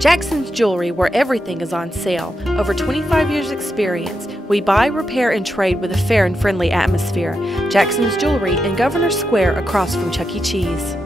Jackson's Jewelry, where everything is on sale. Over 25 years' experience. We buy, repair, and trade with a fair and friendly atmosphere. Jackson's Jewelry in Governor Square across from Chuck E. Cheese.